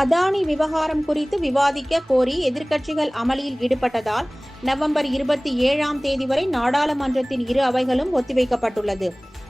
அதானி விவகாரம் குறித்து விவாதிக்க கோரி எதிர்க்கட்சிகள் அமளியில் ஈடுபட்டதால் நவம்பர் இருபத்தி ஏழாம் தேதி வரை நாடாளுமன்றத்தின் இரு அவைகளும் ஒத்திவைக்கப்பட்டுள்ளது.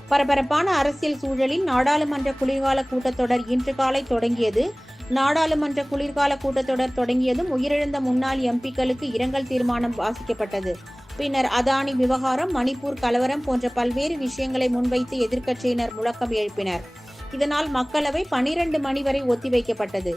பரபரப்பான அரசியல் சூழலில் நாடாளுமன்ற குளிர்கால கூட்டத்தொடர் இன்று காலை தொடங்கியது. நாடாளுமன்ற குளிர்கால கூட்டத்தொடர் தொடங்கியதும் உயிரிழந்த முன்னாள் எம்பிக்களுக்கு இரங்கல் தீர்மானம் வாசிக்கப்பட்டது. பின்னர் அதானி விவகாரம் மணிப்பூர் கலவரம் போன்ற பல்வேறு விஷயங்களை முன்வைத்து எதிர்க்கட்சியினர் முழக்கம் எழுப்பினர். இதனால் மக்களவை பனிரெண்டு மணி வரை ஒத்திவைக்கப்பட்டது.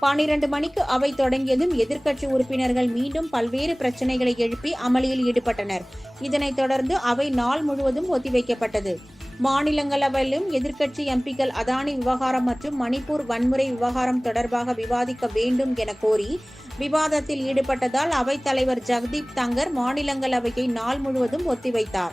பனிரெண்டு மணிக்கு அவை தொடங்கியதும் எதிர்க்கட்சி உறுப்பினர்கள் மீண்டும் பல்வேறு பிரச்சனைகளை எழுப்பி அமளியில் ஈடுபட்டனர். இதனைத் தொடர்ந்து அவை நாள் முழுவதும் ஒத்திவைக்கப்பட்டது. மாநிலங்களவையிலும் எதிர்க்கட்சி எம்பிக்கள் அதானி விவகாரம் மற்றும் மணிப்பூர் வன்முறை விவகாரம் தொடர்பாக விவாதிக்க வேண்டும் என கோரி விவாதத்தில் ஈடுபட்டதால் அவைத் தலைவர் ஜெகதீப் தங்கர் மாநிலங்களவையை நாள் முழுவதும் ஒத்திவைத்தார்.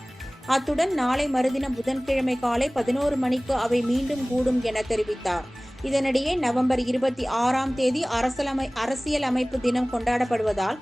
அத்துடன் நாளை மறுதினம் புதன்கிழமை காலை பதினோரு மணிக்கு அவை மீண்டும் கூடும் என தெரிவித்தார். இதனிடையே நவம்பர் இருபத்தி ஆறாம் தேதி அரசியலமை அரசியல் அமைப்பு தினம் கொண்டாடப்படுவதால்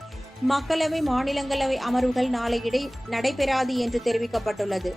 மக்களவை மாநிலங்களவை அமர்வுகள் நாளை இடை நடைபெறாது என்று தெரிவிக்கப்பட்டுள்ளது.